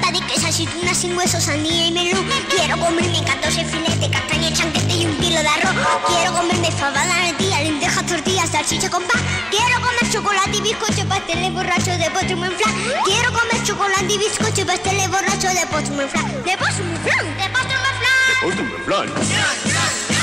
de queso, sin hueso, sandía y menú. Quiero comerme 14 filetes, castaña, chanquete y un kilo de arroz. Quiero comerme fabada, natilla, lentejas, tortillas, salchicha con pan. Quiero comer chocolate y bizcocho, pasteles borrachos de postre muy flan. Quiero comer chocolate y bizcocho, pasteles borrachos de postre muy flan. De postre muy flan, de postre muy flan. Postre muy flan.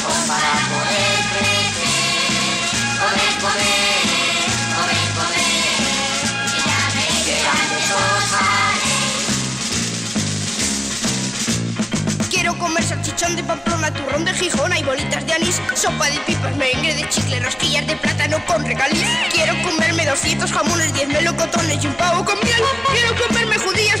Quiero comer salchichón de Pamplona, turrón de Gijón, hay bolitas de anís, sopa de pipas, merengue de chicle, rosquillas de plátano con regaliz. Quiero comerme 200 jamones, 10 melocotones y un pavo con miel. Quiero comerme judías,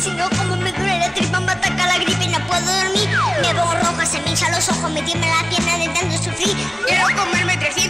si no como me duele la tripa, me ataca la gripe y no puedo dormir. Me pongo roja, se me hinchan los ojos, me tiembla la pierna de tanto sufrir. Quiero comerme 300